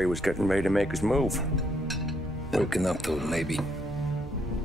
He was getting ready to make his move. Working up to it, maybe.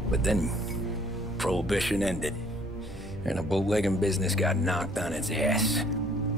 But then, Prohibition ended. And the bootlegging business got knocked on its ass.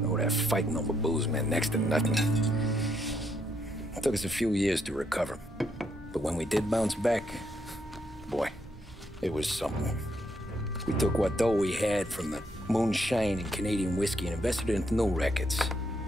Oh, that fighting over booze meant next to nothing. It took us a few years to recover. But when we did bounce back, boy, it was something. We took what dough we had from the moonshine and Canadian whiskey and invested it into new records.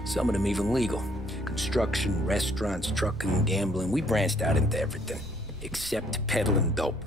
Some of them even legal. Construction, restaurants, trucking, gambling. We branched out into everything, except peddling dope.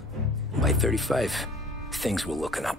By 35, things were looking up.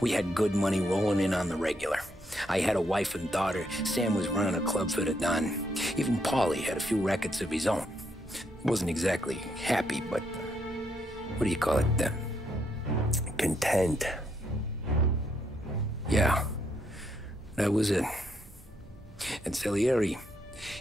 We had good money rolling in on the regular. I had a wife and daughter. Sam was running a club for the Don. Even Paulie had a few records of his own. Wasn't exactly happy, but uh, what do you call it then? Content. Yeah, that was it. And Salieri,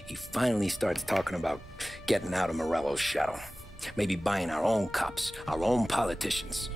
he finally starts talking about getting out of Morello's shadow. Maybe buying our own cops, our own politicians.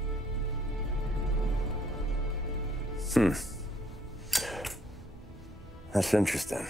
Hmm. That's interesting.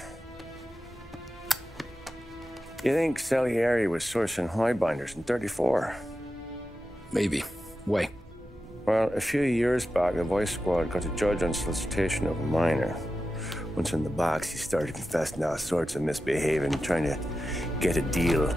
You think Salieri was sourcing highbinders in 34? Maybe. Why? Well, a few years back, the Vice Squad got a judge on solicitation of a minor. Once in the box, he started confessing all sorts of misbehaving, trying to get a deal.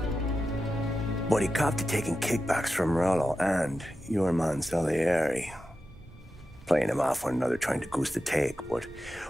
But he copped to taking kickbacks from Morello and your man Salieri. Playing him off one another, trying to goose the take. But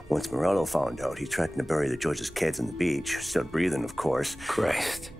once Morello found out, he threatened to bury the judge's kids on the beach. Still breathing, of course. Christ.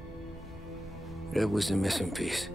That was the missing piece.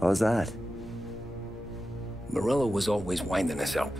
How's that? Morello was always winding us up.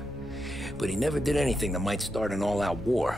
But he never did anything that might start an all-out war.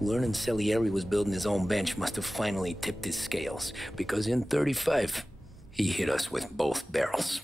Learning Salieri was building his own bench must have finally tipped his scales. Because in 35, he hit us with both barrels.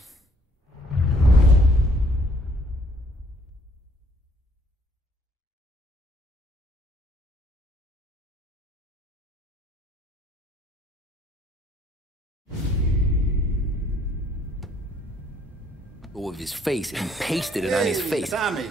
of his face and pasted it hey, on his face. Tommy.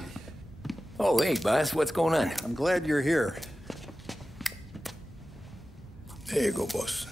Oh, hey, boss. What's going on? I'm glad you're here. There you go, boss.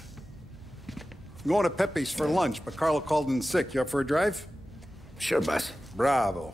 I'm going to Pepe's for lunch, but Carlo called in sick. You up for a drive? Sure, boss. Bravo.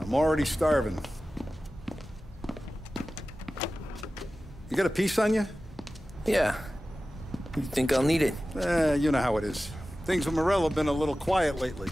I'm already starving. You got a piece on you? Yeah. You think I'll need it? Eh, you know how it is. Things with Morello have been a little quiet lately.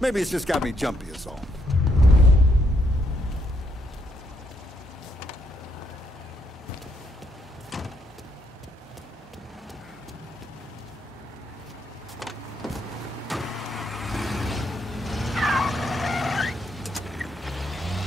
Maybe it's just got me jumpy is all.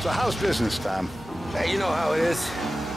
So how's business, Tom? Hey, you know how it is.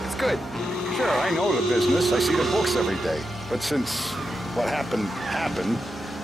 It's good. Sure, I know the business. I see the books every day. But since what happened happened,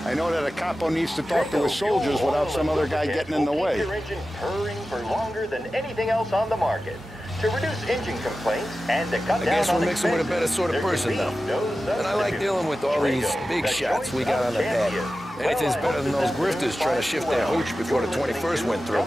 I know that a capo needs to talk to his soldiers without some other guy getting in the way. Your engine purring for longer than anything else on the market. To reduce engine complaints and to cut I down guess we're on mixing with a better sort of person can now. be no And I like dealing with all these big the shots we got on the pad. Anything's better than those grifters trying to shift their hooch before the 21st went through.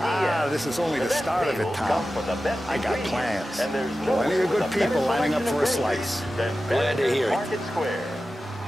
Ah, this is only the start of it, Tom. come from the best I got plans. And there's Plenty of good people lining up for a slice. Glad to hear it. Market Square.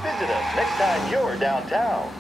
Visit us next time you're downtown.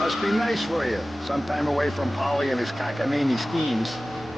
Must be nice for you. Sometime away from Paulie and his cockamamie schemes.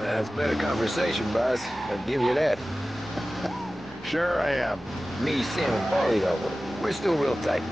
That's better conversation, boss. I'll give you that. Sure I am. Me, Sam, and Paulie, though, we're- we're still real tight.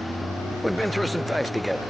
We've been through some times together.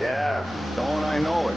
Yeah, don't I know it.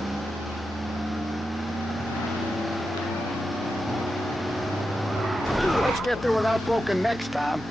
Let's get there without broken necks, Tom.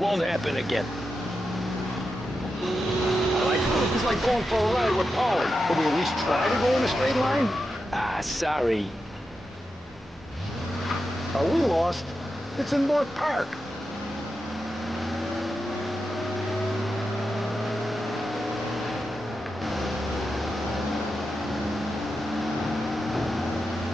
Won't happen again. I like It's like going for a ride with Paulie. Could we at least try to go in a straight line? Ah, sorry. Are we lost? It's in North Park.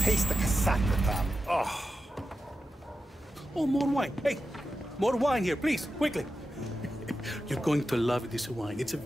Taste the casaca, Tom. Oh. Oh, more wine. Hey, more wine here, please, quickly. You're going to love this wine. It's a...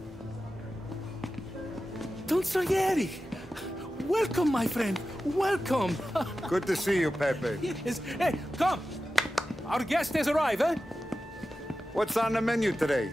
Don Salieri! Welcome, my friend. Welcome. Good to see you, Pepe. yes. Hey, come. Our guest has arrived, eh? What's on the menu today?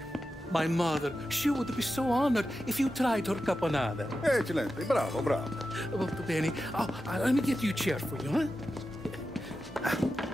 My mother, she would be so honored if you tried her caponata. Excelente, bravo, bravo. Molto bene. Oh, uh, let me get you a chair for you, huh?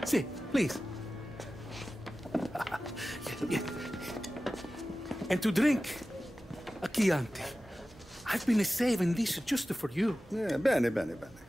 See, please. And to drink, a Chianti. I've been saving this just for you. Yeah, bene, bene, bene.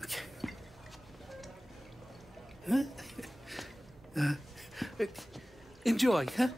Enjoy, huh?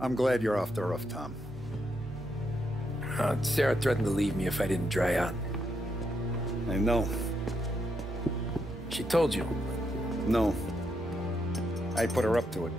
I'm glad you're off the roof, Tom. Uh, Sarah threatened to leave me if I didn't dry out. I know. She told you. No. I put her up to it.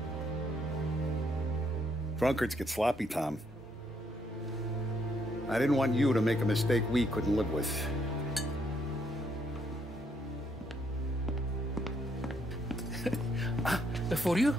Drunkards get sloppy, Tom. I didn't want you to make a mistake we couldn't live with. For you?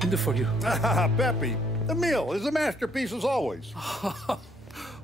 And for you. Ah, Pepe, the meal is a masterpiece as always.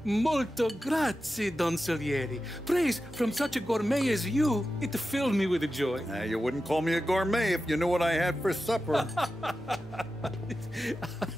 Molto grazie, Don Salieri. Praise from such a gourmet as you, it filled me with joy. Ah, you wouldn't call me a gourmet if you knew what I had for supper.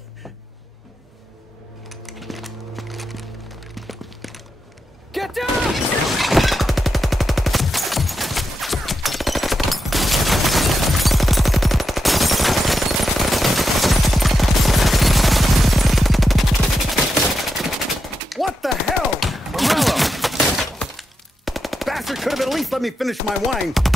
finish my wine.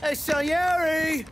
Hey, Salieri!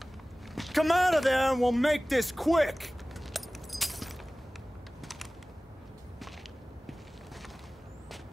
Come out of there and we'll make this quick.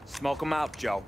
Smoke 'em out, Joe.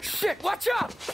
Shit, watch out!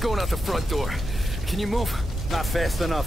Going out the front door. Can you move? Not fast enough.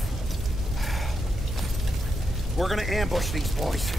We're gonna ambush these boys.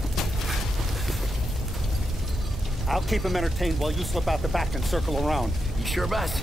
I'll keep them entertained while you slip out the back and circle around. You sure, boss?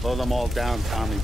Blow them all down, Tommy.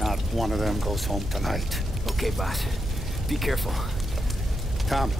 Not one of them goes home tonight. Okay, boss. Be careful. Tom,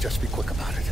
just be quick about it.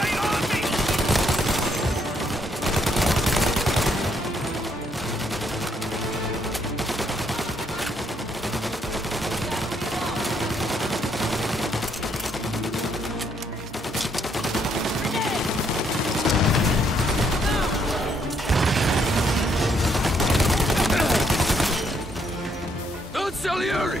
Salieri!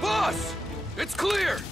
Boss! It's clear!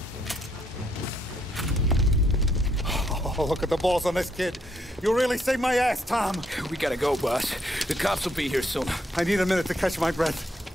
Oh, look at the balls on this kid. You really saved my ass, Tom. We gotta go, boss. The cops will be here soon. I need a minute to catch my breath.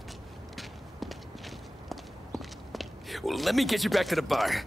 Well, let me get you back to the bar.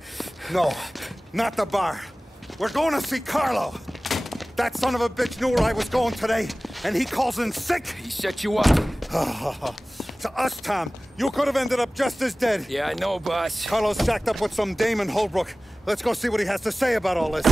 No, not the bar. We're going to see Carlo. That son of a bitch knew where I was going today, and he calls in sick. He set you up. to us, Tom, you could have ended up just as dead. Yeah, I know, boss. Carlo's jacked up with some dame in Holbrook. Let's go see what he has to say about all this.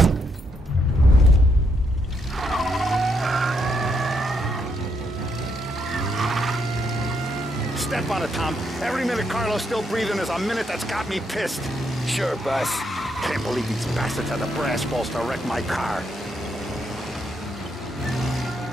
Step on it, Tom. Every minute Carlo's still breathing is a minute that's got me pissed. Sure, boss. Can't believe these bastards had the brass balls to wreck my car.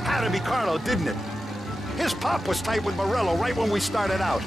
Had to be Carlo, didn't it? His pop was tight with Morello right when we started out.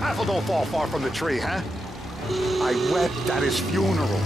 Apple don't fall far from the tree, huh? I wept at his funeral.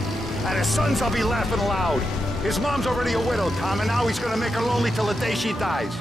At his sons, I'll be laughing loud. His mom's already a widow, Tom, and now he's gonna make her lonely till the day she dies.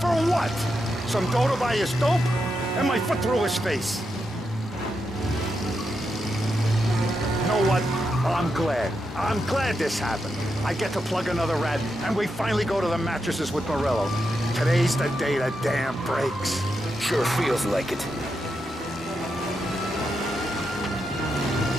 For what? Some dough to buy his dope? And my foot through his face. You know what? I'm glad. I'm glad this happened. I get to plug another rat, and we finally go to the mattresses with Morello. Today's the day the dam breaks. Sure feels like it.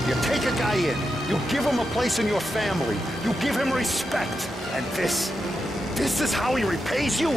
You take a guy in, you give him a place in your family, you give him respect, and this, this is how he repays you?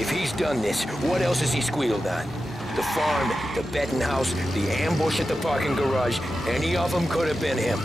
If he's done this, what else has he squealed on? The farm, the betting house, the ambush at the parking garage, any of them could have been him.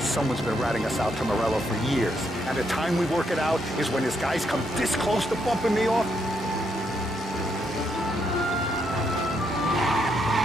Christ, someone's been ratting us out to Morello for years. And the time we work it out is when his guys come this close to bumping me off.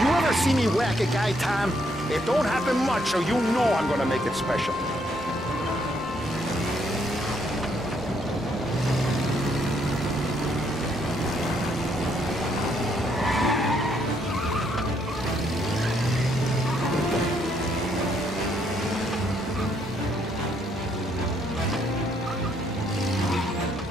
You ever see me whack a guy, Tom? It don't happen much, so you know I'm gonna make it special.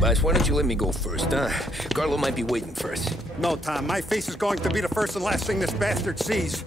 Boss, why don't you let me go first, huh? Carlo might be waiting for us. No, Tom, my face is going to be the first and last thing this bastard sees.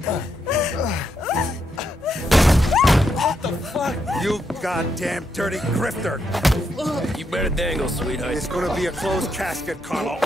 What the fuck? You goddamn dirty grifter. You better dangle, sweetheart. It's gonna be a closed casket, Carlo.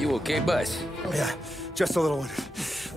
You okay, boss? Oh, yeah, just a little one.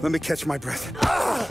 Let me catch my breath. Ah!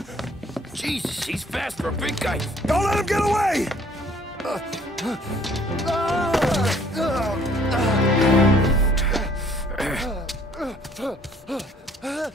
Jesus, he's fast for a big guy. Don't let him get away! Uh, uh, uh,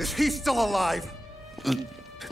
Is he still alive?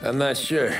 I'm not sure.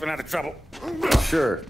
How are you? Keeping out of trouble? Sure.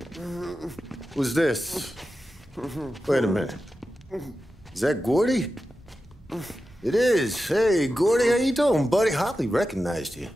Who's this? Wait a minute. Is that Gordy? It is. Hey, Gordy, how you doing, buddy? Hardly recognized you.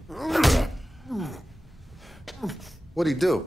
What'd he do?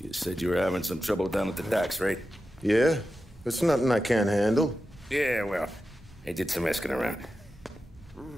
You said you were having some trouble down at the docks, right? Yeah? It's nothing I can't handle. Yeah, well, I did some asking around.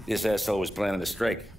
This asshole was planning a strike.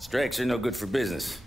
Strikes are no good for business.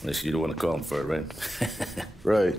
Unless you don't want to call them for it, right? right.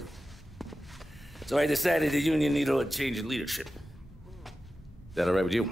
So I decided the union needed a change in leadership. Is that all right with you?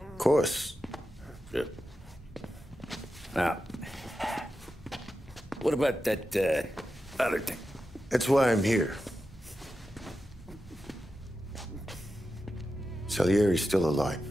Of course. Good. Now, what about that uh, other thing? That's why I'm here. Salieri's still alive.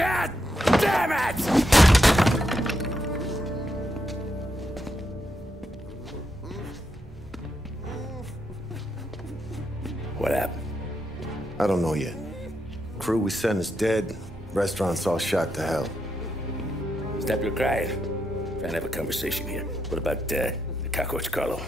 God damn it! What happened? I don't know yet. Crew we sent is dead. Restaurant's all shot to hell. Stop your crying. Trying to have a conversation here. What about uh, the cockroach Carlo?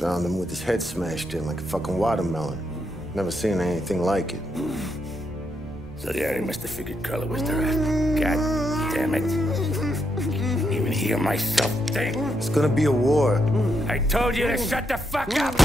Found him with his head smashed in like a fucking watermelon. Never seen anything like it. Salieri must have figured Carlo was the rat. God damn it. Can't even hear myself think. It's gonna be a war. I told you to shut the fuck up!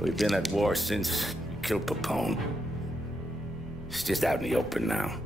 We've been at war since we killed Papone. It's just out in the open now.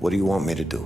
What do you want me to do?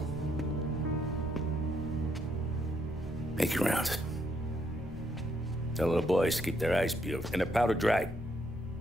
Make your rounds. Tell the boys to keep their eyes peeled and their powder dry.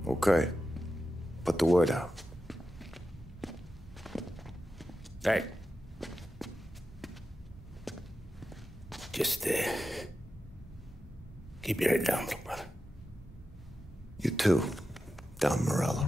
Okay. Put the word out. Hey. Just, uh, keep your head down, little brother. You too, Don Morello.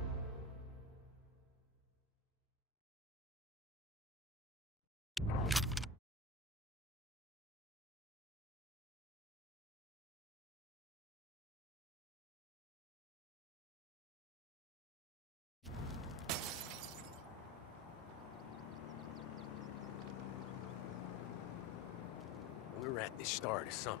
We're at the start of something.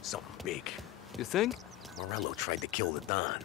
Something big. You think? Morello tried to kill the Don.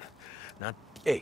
Not... Hey,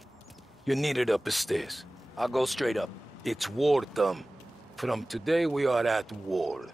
you're needed up the stairs. I'll go straight up. It's war time. From today, we are at war.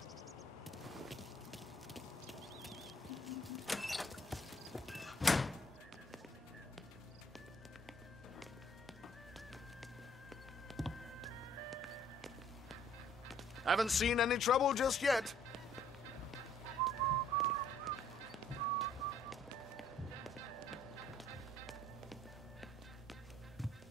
Haven't seen any trouble just yet.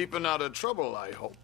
Keeping out of trouble, I hope.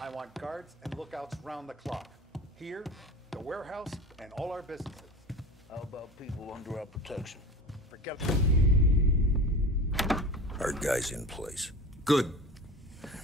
I want guards and lookouts round the clock. Here, the warehouse, and all our businesses. How about people under our protection? Forget Our guy's in place. Good.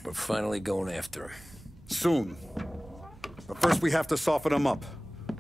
We're finally going after him. Soon. But first we have to soften him up.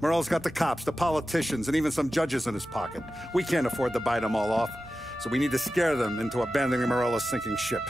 Morello's got the cops, the politicians, and even some judges in his pocket. We can't afford to bite them all off, so we need to scare them into abandoning Morello's sinking ship.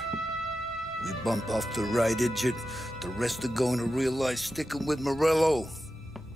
We bump off the right idiot. The rest are going to realize sticking with Morello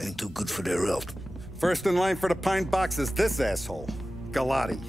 ain't too good for their health. First in line for the pine box is this asshole, Galati.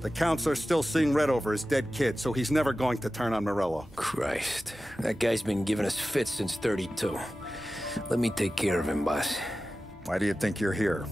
The counselor's still seeing red over his dead kid, so he's never going to turn on Morello. Christ. That guy's been giving us fits since 32. Let me take care of him, boss. Why do you think you're here?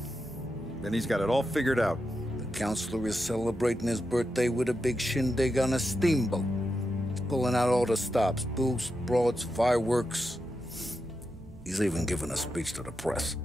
Then he's got it all figured out. The counselor is celebrating his birthday with a big shindig on a steamboat. Pulling out all the stops. Booths, broads, fireworks. He's even giving a speech to the press.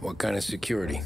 What kind of security?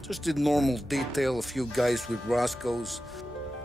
Just did normal detail, a few guys with Roscoe's.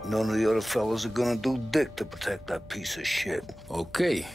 None of the other fellas are gonna do dick to protect that piece of shit. Okay.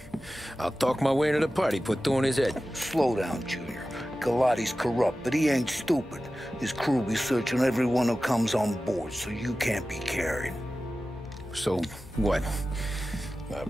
I'll talk my way into the party, put two in his head. Slow down, Junior. Galati's corrupt, but he ain't stupid. His crew be searching everyone who comes on board, so you can't be carried. So, what? Uh,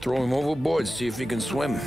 throw him overboard, see if he can swim.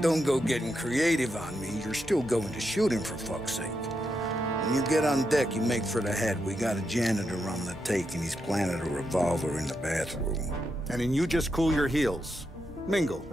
Don't go getting creative on me. You're still going to shoot him, for fuck's sake. When you get on deck, you make for the head. We got a janitor on the take, and he's planted a revolver in the bathroom. And then you just cool your heels. Mingle.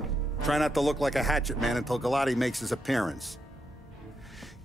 Try not to look like a hatchet man until Galati makes his appearance.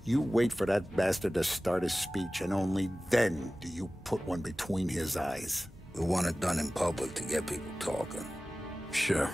You wait for that bastard to start his speech, and only then do you put one between his eyes. We want it done in public to get people talking. Sure.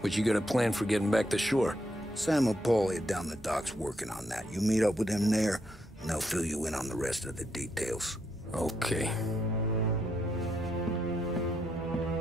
But you got a plan for getting back to shore? Sam Paulie down the docks working on that. You meet up with him there, and they'll fill you in on the rest of the details. Okay.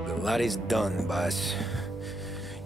The lot is done, boss.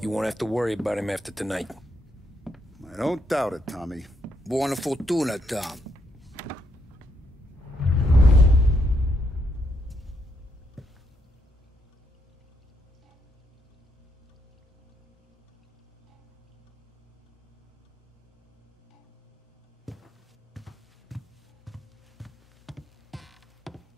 You won't have to worry about him after tonight. I don't doubt it, Tommy. Buona fortuna, Tom.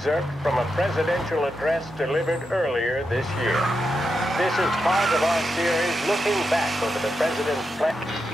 Excerpt from a presidential address delivered earlier this year. This is part of our series looking back over the president's plan.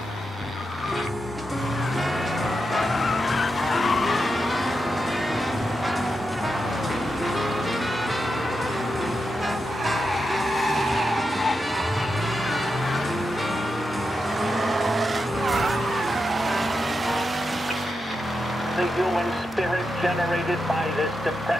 the human spirit generated by this depression.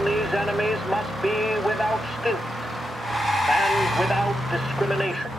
These enemies must be without stint and without discrimination.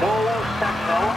No sectional,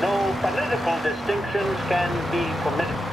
no political distinctions can be permitted.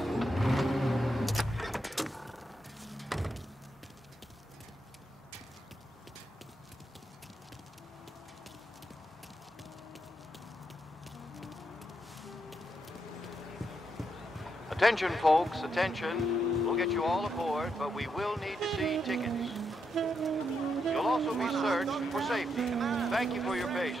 Attention, folks, attention. We'll get you all aboard, but we will need to see tickets. You'll also be searched for safety. Thank you for your patience.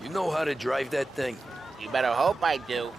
You know how to drive that thing? You better hope I do.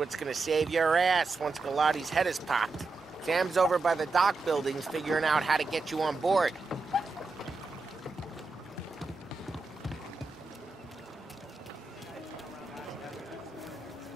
It's what's gonna save your ass once Galati's head is popped. Sam's over by the dock buildings figuring out how to get you on board.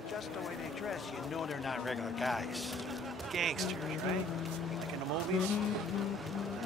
Just the way they dress, you know they're not regular guys. Gangsters, right? Like in the movies.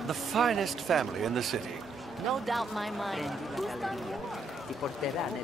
The finest family in the city. No doubt in my mind.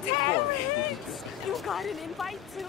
Terrence! You got an invite too?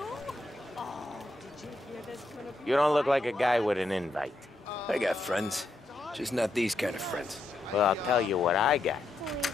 You hear this? Gonna be You don't look like a guy with an invite. I got friends. Just not these kind of friends. Well, I'll tell you what I got.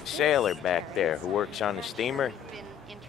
Sailor back there who works on the steamer.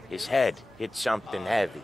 His head hit something heavy.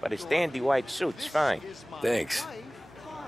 But his dandy white suit's fine. Thanks.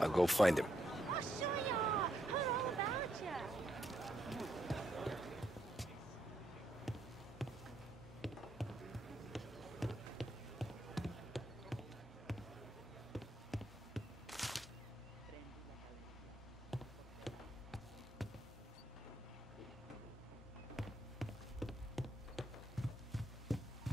I'll go find him.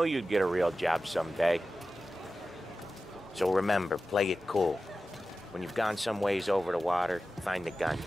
Know you'd get a real job someday. So remember, play it cool. When you've gone some ways over the water, find the gun.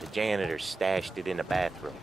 The janitor stashed it in the bathroom.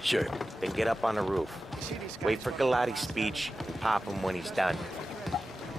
Sure. Then get up on the roof. Wait for Galati's speech and pop him when he's done.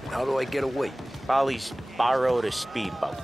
How do I get away? Paulie's borrowed a speedboat.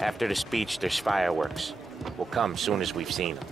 After the speech, there's fireworks. We'll come soon as we've seen them.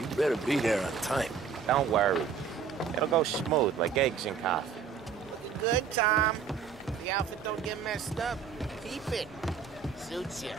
You better be there on time. Don't worry. It'll go smooth like eggs and coffee. Good, Tom. The outfit don't get messed up. Keep it. Suits you.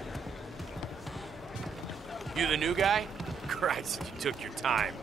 You the new guy? Christ, you took your time.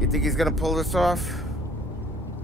You think he's gonna pull this off?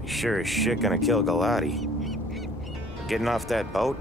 He's sure as shit gonna kill Galati. Getting off that boat?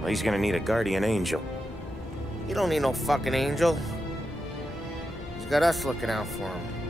Well, he's gonna need a guardian angel. You don't need no fucking angel. He's got us looking out for him.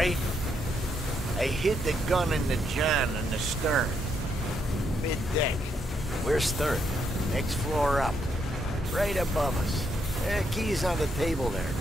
Right? I hid the gun in the john in the stern. Mid-deck. Where's Stern? Next floor up. Right above us. Eh, key's on the table there.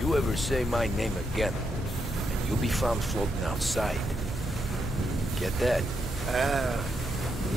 You ever say my name again, and you'll be found floating outside. Get that? Uh,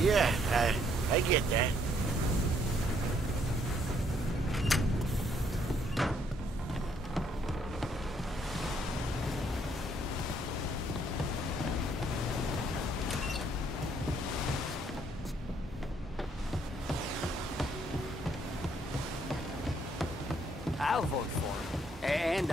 yeah, I, I get that.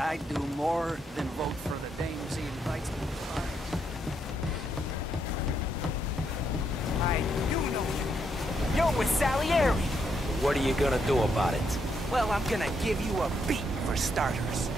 I'd do more than vote for the dames he invites me to find. I do know you. You're with Salieri. What are you gonna do about it? Well, I'm gonna give you a beat for starters.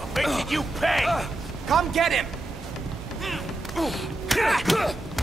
I'll uh, you pay! Uh, come get him!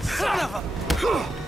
Son of a...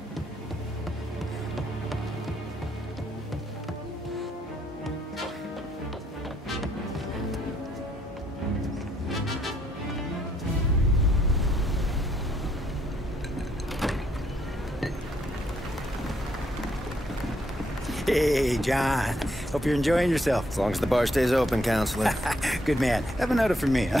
Hey, John. Hope you're enjoying yourself. As long as the bar stays open, counselor. Good man. Have another for me, huh?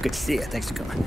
Good to see you. Thanks for coming.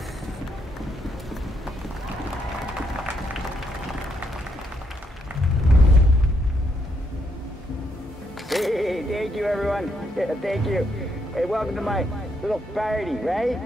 Hey, thank you, everyone. Yeah, thank you. Hey, welcome to my little party, right?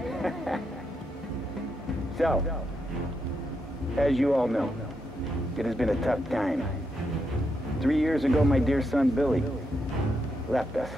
so, as you all know, it has been a tough time. Three years ago, my dear son Billy left us.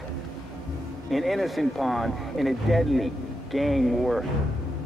An innocent pawn in a deadly gang war.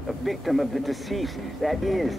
A victim of the deceased that is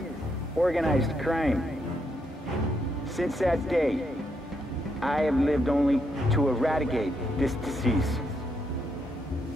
organized crime. Since that day, I have lived only to eradicate this disease.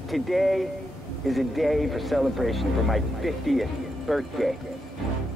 Today is a day for celebration for my 50th birthday.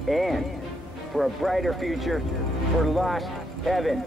And for a brighter future for lost heaven.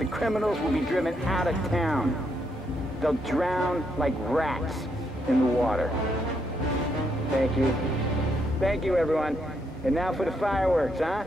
The criminals will be driven out of town. They'll drown like rats in the water. Thank you. Thank you, everyone. And now for the fireworks, huh?